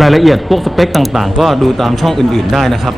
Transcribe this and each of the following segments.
รายละเอียดพวกสเปคต่างๆ ก็ดูตามช่องอื่นๆได้นะครับ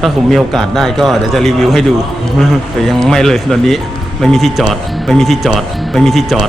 ถ้าผมมีโอกาสได้ก็เดี๋ยวจะรีวิวให้ดู แต่ยังไม่เลยตอนนี้ไม่มีที่จอด ไม่มีที่จอด ไม่มีที่จอด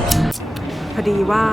พอดีว่า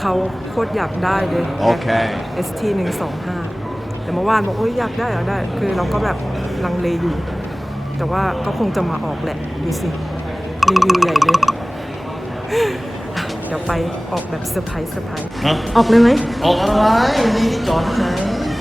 เขาโคตรอยากได้เลยโอเค ST 1 2 5แต่เมื่อวานบอกโอ้ยอยากได้อยากได้ คือเราก็แบบลังเลอยู่ แต่ว่าก็คงจะมาออกแหละ ดูสิ รีวิวใหญ่เลย เดี๋ยวไปออกแบบเซอร์ไพรส์เซอร์ไพรส์ฮะออกเลยไหมออกอะไรนี่ที่จอดที่ไหน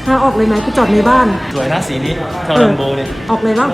ถ้าออกเลยไหมไปจอดในบ้าน สวยนะสีนี้เท่าเอลัอมโบเนี่ยออกเลยเปล่า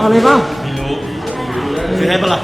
ออกเลยเปล่าไม่รู้ซื้อให้ปะล่ะ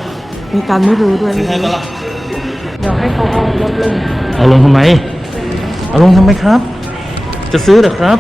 มีการไม่รู้ด้วยซื้อให้ปะล่ะเดี๋ยวให้เขาเอารถลงเอาลงทำไมเอาลงทำไมครับ จะซื้อเหรอครับ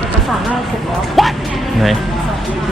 เอกสารน่าจะเสร็จแล้วไหน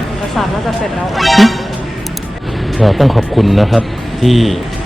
เอกสารน่าจะเสร็จแล้วก็ต้องขอบคุณนะครับที่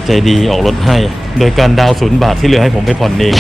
ใจดีออกรถให้ โดยการดาวน์ศูนย์บาทที่เหลือให้ผมไปผ่อนเอง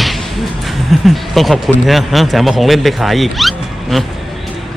ต้องขอบคุณใช่ไหมฮะแถมมาของเล่นไปขายอีกนะ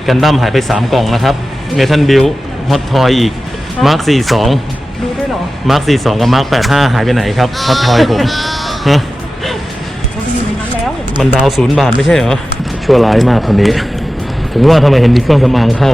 กันดั้มหายไป 3 กล่องนะครับ เมทัลบิลฮอตทอยอีก มาร์ค42ดูด้วยเหรอ มาร์ค42กับมาร์ค85หายไปไหนครับฮอตทอยผมฮะมันไปอยู่ในนั้นแล้ว มันดาวศูนย์บาทไม่ใช่เหรอ ชั่วร้ายมากคนนี้ ถึงว่าทำไมเห็นมีเครื่องสำอางเข้า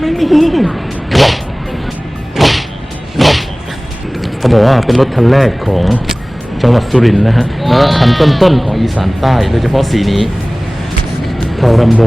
ไม่มี เขาบอกว่าเป็นรถคันแรกของจังหวัดสุรินทร์นะฮะแล้วก็คันต้นๆของอีสานใต้โดยเฉพาะสีนี้เทารัมโบ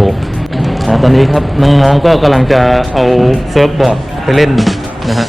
อ๋อตอนนี้ครับน้องๆก็กำลังจะเอาเซิร์ฟบอร์ดไปเล่นนะฮะ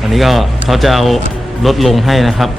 อันนี้ก็เขาจะเอารถลงให้นะครับ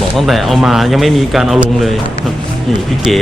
บอกตั้งแต่เอามายังไม่มีการเอาลงเลยครับนี่พี่เก๋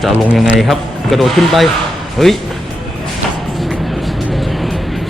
จะเอาลงยังไงครับ กระโดดขึ้นไปเฮ้ย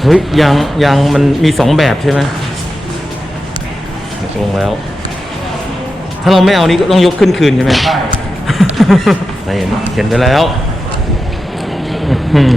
เฮ้ยยางยางมันมีสองแบบใช่ไหม ตกลงแล้ว ถ้าเราไม่เอานี้ก็ต้องยกขึ้นคืนใช่ไหมใช่เห็นเห็นไปแล้วอื้อหือ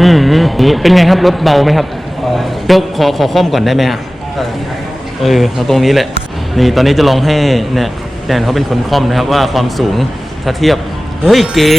อื้อหือนี่เป็นไงครับรถเบาไหมครับเดี๋ยวขอขอข้อมก่อนได้ไหมอะเออเอาตรงนี้แหละ นี่ตอนนี้จะลองให้เนี่ยแดนเขาเป็นคนค่อมนะครับว่าความสูงถ้าเทียบ เฮ้ยเก๋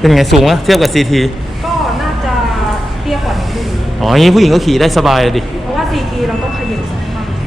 เป็นไงสูงวะเทียบกับ CT ก็น่าจะเตี้ยกว่านี้อยู่อ๋ออย่างนี้ผู้หญิงก็ขี่ได้สบายเลยดิ เพราะว่า CT เราต้องขยับส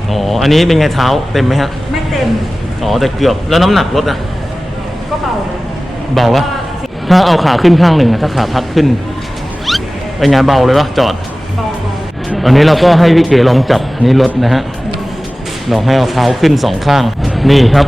องข้างอ๋อ อันนี้เป็นไงเท้าเต็มไหมฮะ ไม่เต็ม อ๋อ แต่เกือบแล้วน้ำหนักรถอะ ก็เบาเลยเบาปะถ้าเอาขาขึ้นข้างหนึ่งอะถ้าขาพัดขึ้นเป็นไงเบาเลยปะจอด เบาเบาอันนี้เราก็ให้พี่เก๋ลองจับอันนี่รถนะฮะลองให้เอาเท้าขึ้นสองข้าง นี่ครับ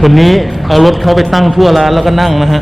คนนี้เอารถเขาไปตั้งทั่วร้านแล้วก็นั่งนะฮะ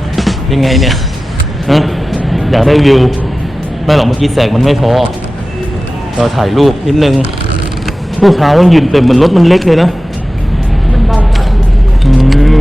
ยังไงเนี่ยฮะอยากได้วิว ไม่หรอกเมื่อกี้แสงมันไม่พอเราถ่ายรูปนิดนึง ผู้เท้ามันยืนเต็มเหมือนรถมันเล็กเลยนะมันเบากว่า CT อืม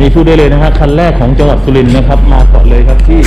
นี่พูดได้เลยนะฮะคันแรกของจังหวัดสุรินทร์นะครับ มาก่อนเลยครับที่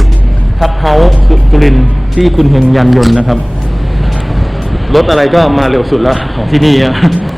ทับเฮาส์สุรินทร์ที่คุณเฮงยันยนต์นะครับรถอะไรก็มาเร็วสุดแล้วของที่นี่อะ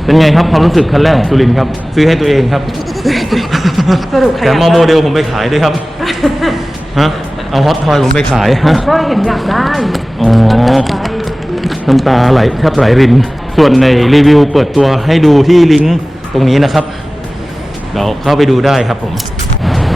เป็นไงครับความรู้สึกคันแรกของสุรินทร์ครับ ซื้อให้ตัวเองครับ สรุปใครแต่มาโมเดลผมไปขายด้วยครับฮะเอาฮอตทอยผมไปขายฮะก็เห็นอยากได้อ๋อก็จัดไปน้ำตาไหลแทบไหลริน ส่วนในรีวิวเปิดตัวให้ดูที่ลิงก์ตรงนี้นะครับเดี๋ยวเข้าไปดูได้ครับผม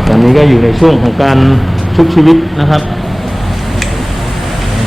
ตอนนี้ก็อยู่ในช่วงของการชุบชีวิตนะครับ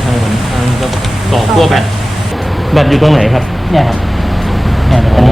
ทางหนทางก็ต่อขั้วแบตแบตอยู่ตรงไหนครับ เนี่ยครับเนี่ยอ๋อ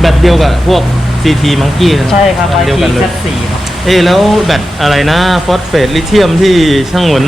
แบตเดียวกับพวก CT Monkey นะใช่ครับอันไอเดียวทีกันเลยแคสี่ครับเอ๊ะแล้วแบตอะไรนะฟอสเฟตลิเธียมที่ช่างหวน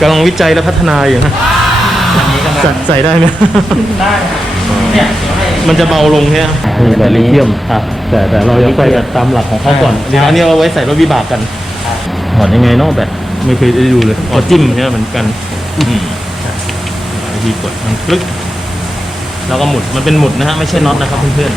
กำลังวิจัยและพัฒนาอยู่นะ อันนี้กำลังใส่ใส่ได้ไหม ได้ครับเนี่ยเดี๋ยวให้มันจะเบาลงใช่ไหมนี่แบตลิเธียมครับแต่แต่เรายังใส่แบบตามหลักของเขาก่อนอ่าเดี๋ยวอันนี้เอาไว้ใส่รถวิบากกันถอดยังไงเนอกแบตไม่เคยได้ดูเลยอ๋อจิ้มใช่ไหมเหมือนกันอืมวิธีกดมันคลึกแล้วก็หมุดมันเป็นหมุดนะฮะไม่ใช่น็อตนะครับเพื่อน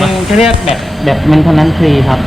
มันจะเรียกแบบแบบมันเท่านั้นฟรีครับ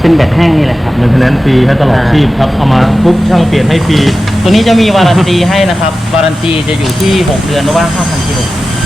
เป็นแบบแห้งนี่แหละครับๆเงินคะแนนฟรีให้ตลอดอ่าชีพครับเอามาปุ๊บช่างเปลี่ยนให้ฟรี ตัวนี้จะมีวารันตีให้นะครับ วารันตีจะอยู่ที่ 6 เดือนหรือว่า 5,000กิโล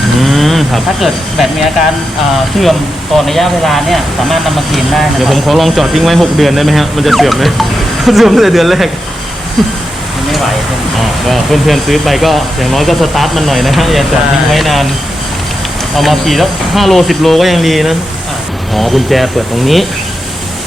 อืมครับ ถ้าเกิดแบตมีอาการเอ่อเสื่อมก่อนระยะเวลาเนี่ยสามารถนำมาคืนได้นะเดี๋ยวคผรับมขอลองจอดทิ้งไว้ 6 เดือนได้ไหมฮะ มันจะเสื่อมไหม เสื่อมตั้งแต่เดือนแรกมันไม่ไหวเป็นอ๋อก็เพื่อนๆซื้อไปก็อย่างน้อยก็สตาร์ทมันหน่อยนะฮะ อย่าจอดทิ้งไว้นาน เอามาขี่แล้ว5โล 10 โลก็ยังดีนะ อะอ๋อกุญแจเปิดตรงนี้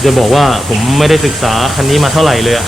จะบอกว่าผมไม่ได้ศึกษาคันนี้มาเท่าไหร่เลยอะ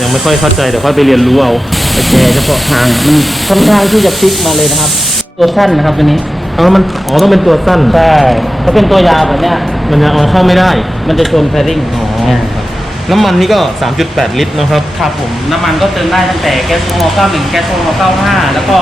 ยังไม่ค่อยเข้าใจเดี๋ยวค่อยไปเรียนรู้เอาโอเคเฉพาะทางมันค่อนข้างที่จะพลิกมาเลยนะครับ ตัวสั้นนะครับตัวนี้เอาแล้วมันอ๋อต้องเป็นตัวสั้น ใช่ถ้าเป็นตัวยาวแบบเนี้ยมันจะเอาเข้าไม่ได้ มันจะชนแฟริงอ๋อเนี่ยน้ำมันนี่ก็ 3.8 ลิตรนะครับ ครับผม น้ำมันก็เติมได้ตั้งแต่แก๊สโซฮอล์91 แก๊สโซฮอล์95 แล้วก็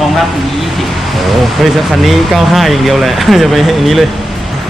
รองรับถึง20 โอ้เฮ้ยคันนี้ 95 อย่างเดียวแหละอย่าไปให้อันนี้เลย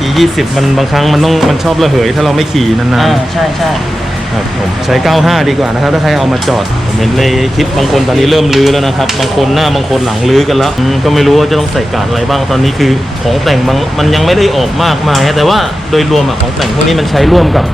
e 20 มันบางครั้งมันต้องมันชอบระเหย ถ้าเราไม่ขี่นานอ่าใช่ใช่ๆ ครับผมใช้ 95 ดีกว่านะครับ ถ้าใครเอามาจอด ผมเห็นเลยคลิปบางคนตอนนี้เริ่มลื้อแล้วนะครับ บางคนหน้าบางคนหลังลื้อกันแล้วอืมก็ไม่รู้ว่าจะต้องใส่การอะไรบ้าง ตอนนี้คือของแต่งบางมันยังไม่ได้ออกมากมายนะแต่ว่าโดยรวมอะของแต่งพวกนี้มันใช้ร่วมกับ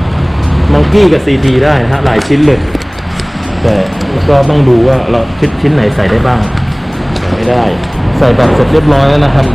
มังกี้กับซีดีได้นะฮะหลายชิ้นเลย แต่ก็ต้องดูว่าเราชิ้นชิ้นไหนใส่ได้บ้างใส่ไม่ได้ ใส่แบบเสร็จเรียบร้อยแล้วนะครับ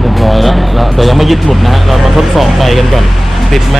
เรียบร้อยแล้วแล้วแต่ยังไม่ยึดหมุดนะฮะ เรามาทดสอบไฟกันก่อน ติดไหม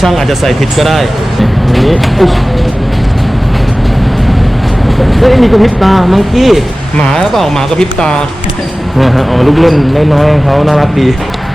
ช่างอาจจะใส่ผิดก็ได้อย่างนี้อุ๊ยเฮ้ยมีกระพริบตา มังกี้ หมาหรือเปล่า หมากระพริบตาเนี่ยฮะเอาลูกเล่นน้อยๆของเขาน่ารักดี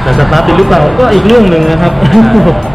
แต่สตาร์ทติดหรือเปล่าก็อีกเรื่องหนึ่งนะครับ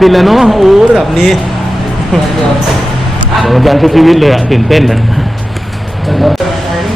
ติดแล้วเนาะ โอ้ระดับนี้เหมือนกันทุกชีวิตเลยอะตื่นเต้นนะ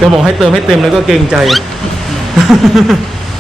จะบอกให้เติมให้เต็มแล้วก็เกรงใจ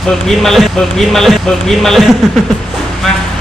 เบิกบินมาเลย เบิกบินมาเลย เบิกบินมาเลยมา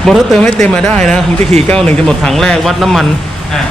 บอกถ้าเติมให้เต็มมาได้นะผมจะขี่91จะหมดถังแรกวัดน้ำมัน อะ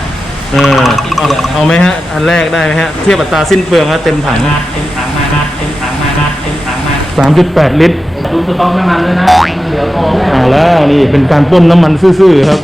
เออ เอาเอาไหมฮะ อันแรกได้ไหมฮะ เทียบอัตราสิ้นเปลืองแล้วเต็มถังมาเต็มถังมามาเต็มถังมามาเต็มถังมา3.8ลิตร ดูสต็อกน้ำมันด้วยนะเหลือพอไหมเอาแล้วนี่เป็นการปล้นน้ำมันซื่อๆครับ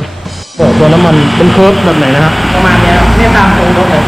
บอกตัวน้ำมันเป็นเคิร์ฟแบบไหนนะฮะประมาณเนี้ยเนี่ยตามตรงรถเลย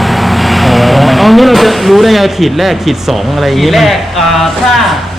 อ๋อเอางี้เราจะรู้ได้ไงขีดแรกขีดสองอะไรอย่างขีงี้ดแรกอ่าถ้า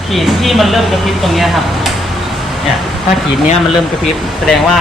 ขีดที่มันเริ่มกระพริบตรงเนี้ยครับ เนี่ย ถ้าขีดเนี้ยมันเริ่มกระพริบแสดงว่า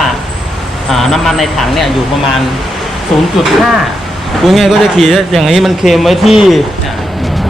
อ่าน้ำมันในถังเนี่ยอยู่ประมาณ 0.5พูดง่ายๆก็จะขี่อย่างนี้มันเคลมไว้ที่อ่า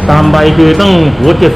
ตามใบคือต้องหัวเจ็ด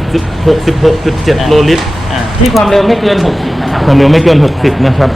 หกสิบหกจุดเจ็ดโลลิตร อ่าที่ความเร็วไม่เกิน60นะครับ ความเร็วไม่เกิน 60 นะครับ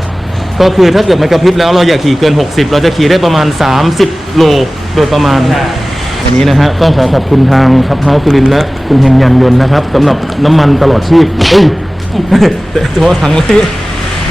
ก็คือถ้าเกิดมันกระพริบแล้วเราอยากขี่เกิน 60 เราจะขี่ได้ประมาณ 30 โลโดยประมาณใช่อันนี้นะฮะต้องขอขอบคุณทางครับเฮาสุรินทร์และคุณเฮงยันยนต์นะครับสำหรับน้ำมันตลอดชีพเอ้ย แต่เฉพาะถังเลย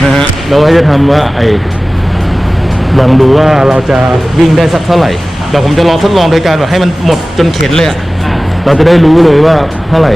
นะฮะเราก็จะทำว่าไอลองดูว่าเราจะวิ่งได้สักเท่าไหร่เดี๋ยวผมจะลองทดลองโดยการแบบให้มันหมดจนเข็นเลยอะอ่าเราจะได้รู้เลยว่าเท่าไหร่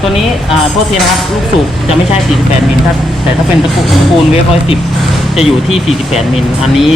ตัวนี้อ่าโทษทีนะครับลูกสูบจะไม่ใช่ 48 มิลถ้าแต่ถ้าเป็นตะกุปูนเวฟ110จะอยู่ที่ 48 มิลอันนี้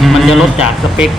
อืม125 มันจะลดจากสเปค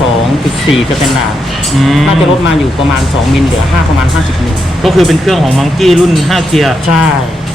52.4สแตนดาร์ดอืมน่าจะลดมาอยู่ประมาณ 2 มิลเหลือ 5 ประมาณ 50 มิลก็คือเป็นเครื่องของมังกี้รุ่น 5 เกียร์ ใช่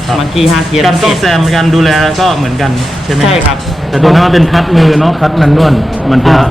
ครับมังกี้5เกียร์การซ่อมแซมการดูแลก็เหมือนกันใช่ไหมใช่ครับแต่ตัวนั้นมันเป็นคัดมือเนาะคัดมันนวลมันจะอ่า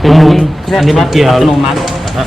เป็นนูนอันนี้เป็นเกียร์อัตโนมัติ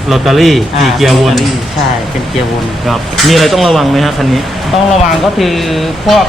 โรตารี่กี่เกียร์วนใช่เป็นเกียร์วนครับมีอะไรต้องระวังไหมฮะคันนี้ ต้องระวังก็คือพวก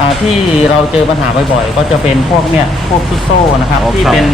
อ่าที่เราเจอปัญหาบ่อยๆ ก็จะเป็นพวกเนี่ยพวกชุดโซ่นะครับอ๋อที่ครับเป็น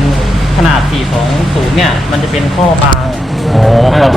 ขนาด 420 เนี่ย มันจะเป็นข้อบางอ๋อครับ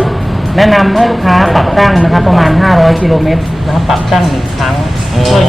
แนะนำให้ลูกค้าปรับตั้งนะครับประมาณ 500 กิโลเมตรนะครับปรับตั้งหนึ่งครั้งอ๋อ เพื่อ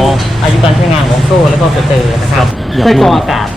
อายุการใช้งานของโซ่แล้วก็สเตอร์นะครับอยากรู้ไส้กรองอากาศ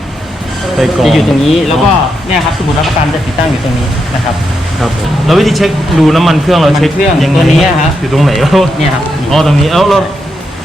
ใส่กรองจะอยู่ตรงนี้แล้วก็เนี่ยครับสมุดรับประกันจะติดตั้งอยู่ตรงนี้นะครับ ครับผมแล้ววิธีเช็คดูน้ำมันเครื่องเราเช็คน้ำมันเครื่องยังไงตัวนี้ฮะ อยู่ตรงไหนวะเนี่ยครับนี่อ๋อตรงนี้เอ้าเรา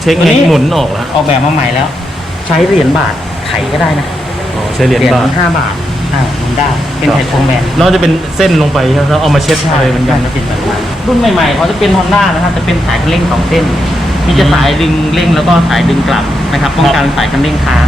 เช็คตัวนี้ไงหมุนออกแล้วออกแบบมาใหม่แล้ว ใช้เหรียญบาทไขก็ได้นะอ๋อใช้เหรียญบาทห้าบาท อ่ามันได้ เป็นไข่โฟมแมนนอกจะเป็นเส้นลงไปใช่ไหมแล้วเอามาเช็ดอะไรเหมือนกันจะเป็นแบบนั้นรุ่นใหม่ๆเขาจะเป็นฮอนด้านะครับจะเป็นสายคันเร่งสองเส้น มีจะสายดึงเร่งแล้วก็สายดึงกลับนะครับป้องกันสายคันเร่งค้าง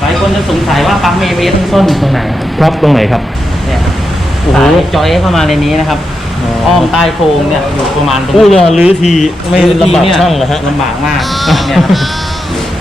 หลายคนจะสงสัยว่าปั๊มเมเวสต้องซ่อนอยู่ตรงไหนครับตรงไหนครับเนี่ยครับโอ้โหสายจอยเข้ามาในนี้นะครับอ๋ออ้อ้อมใต้โครงเนี่ยอยู่ประมาณตรงอู้นี้ยลื้อทีไม่พื้นลำบากที่เนี่ยช่างเหรอฮะลำบากมากเนี่ยครับ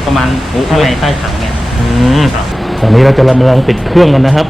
ประมาณโอ้โหข้างในใต้ถังเนี่ยอืม ตอนนี้เราจะมาลองติดเครื่องกันนะครับ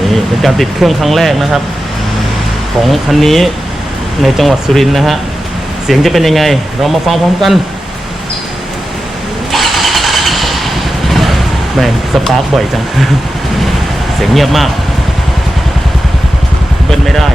นี่เป็นการติดเครื่องครั้งแรกนะครับ ของคันนี้ในจังหวัดสุรินทร์นะฮะเสียงจะเป็นยังไง เรามาฟังพร้อมกันแม่งสปาร์กบ่อยจัง เสียงเงียบมาก เบิ้ลไม่ได้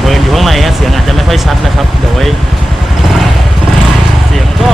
เบิร์นอยู่ข้างในฮะเสียงอาจจะไม่ค่อยชัดนะครับ เดี๋ยวไว้ เสียงก็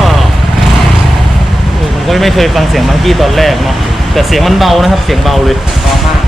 ไม่เคยฟังเสียงมังกี้ตอนแรกเนาะแต่เสียงมันเบานะครับ เสียงเบาเลยพร้อมาก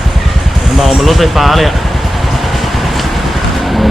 เบามันรถไฟฟ้าเลยอะ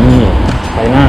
นี่ไฟหน้า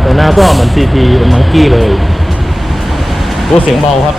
ไฟหน้าก็เหมือนซีทีเป็นมังกี้เลยโอ้เสียงเบาครับ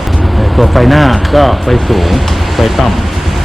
ตัวไฟหน้าก็ไฟสูงไฟต่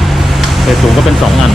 ำไฟสูงก็เป็นสองอัน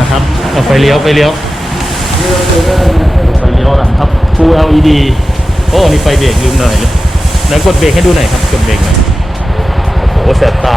นะครับเอาไฟเลี้ยวไฟเลี้ยวล้อหลังครับ Full LED โอ้นี่ไฟเบรกลืมหน่อยเลยไหนกดเบรกให้ดูหน่อยครับกดเบรกหน่อย โอ้แสบตา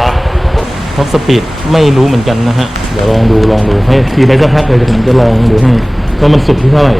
ท็อปสปีดไม่รู้เหมือนกันนะฮะ เดี๋ยวลองดูลองดูให้ขี่ไปสักพักเลยเดี๋ยวผมจะลองดูให้ว่ามันสุดที่เท่าไหร่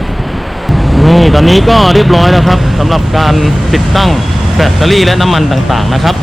นี่ตอนนี้ก็เรียบร้อยแล้วครับสำหรับการติดตั้งแบตเตอรี่และน้ำมันต่างๆนะครับ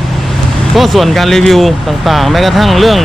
ก็ส่วนการรีวิวต่างๆ แม้กระทั่งเรื่อง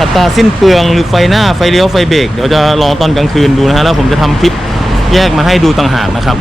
อัตราสิ้นเปลืองหรือไฟหน้าไฟเลี้ยวไฟเบรกเดี๋ยวจะลองตอนกลางคืนดูนะฮะแล้วผมจะทำคลิปแยกมาให้ดูต่างหากนะครับ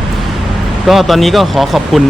ก็ตอนนี้ก็ขอขอบคุณ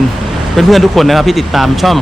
เพื่อนๆทุกคนนะครับที่ติดตามช่อง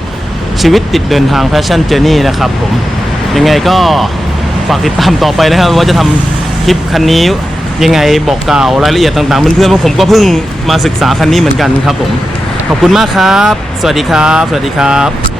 ชีวิตติดเดินทางแฟชั่นเจอร์นี่นะครับผมยังไงก็ฝากติดตามต่อไปนะครับ ว่าจะทำคลิปคันนี้ยังไงบอกกล่าวรายละเอียดต่างๆเพื่อนๆเพราะผมก็เพิ่งมาศึกษาคันนี้เหมือนกันครับผมขอบคุณมากครับ สวัสดีครับ สวัสดีครับ